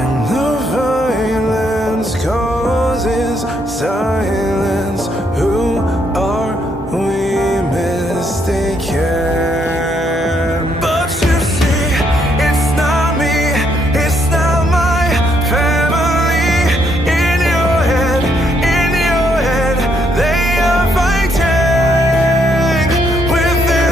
And the violence causes silence.